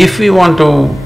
If we want to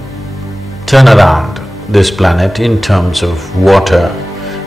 turn around this planet in terms of water,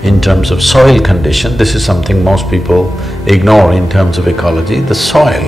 in terms of soil condition, this is something most people ignore in terms of ecology, the soil.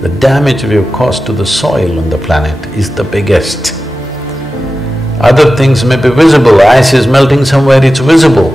The damage we have caused to the soil on the planet is the biggest. Other things may be visible, ice is melting somewhere, it's visible.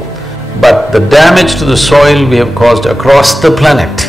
But the damage to the soil we have caused across the planet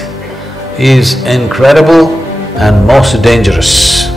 is incredible and most dangerous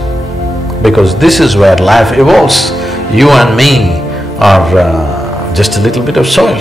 because this is where life evolves. You and me are uh, just a little bit of soil.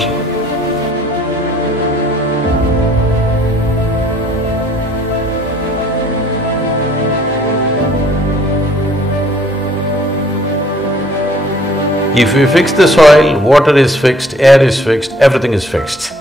If we fix the soil, water is fixed, air is fixed, everything is fixed.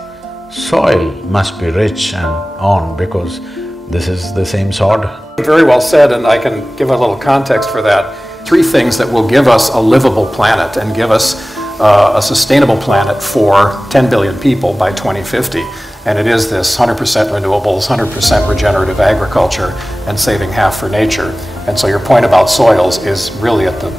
Soil must be rich and on because this is the same sod. Very well said, and I can give a little context for that. Three things that will give us a livable planet and give us uh, a sustainable planet for 10 billion people by 2050. And it is this 100% renewables, 100% regenerative agriculture, and saving half for nature. And so your point about soils is really at the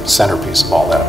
centerpiece of all that.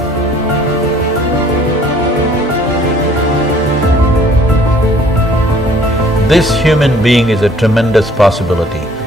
This human being is a tremendous possibility.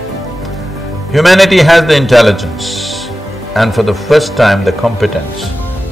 Humanity has the intelligence and for the first time the competence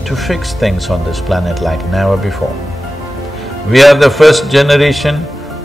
to fix things on this planet like never before. We are the first generation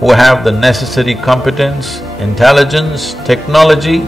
who have the necessary competence, intelligence, technology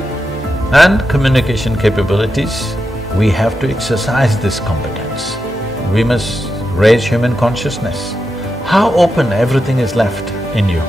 and communication capabilities. We have to exercise this competence. We must raise human consciousness. How open everything is left in you.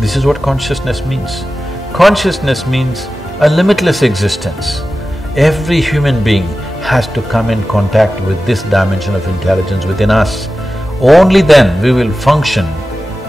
This is what consciousness means. Consciousness means a limitless existence. Every human being has to come in contact with this dimension of intelligence within us. Only then we will function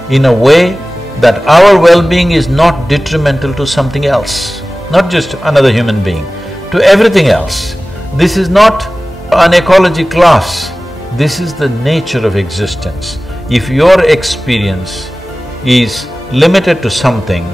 in a way that our well-being is not detrimental to something else, not just another human being, to everything else. This is not an ecology class, this is the nature of existence. If your experience is limited to something,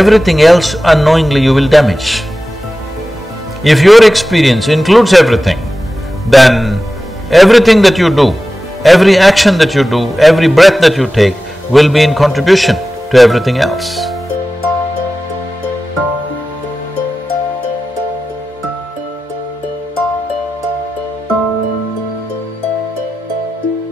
everything else unknowingly you will damage. If your experience includes everything, then everything that you do, every action that you do, every breath that you take will be in contribution to everything else.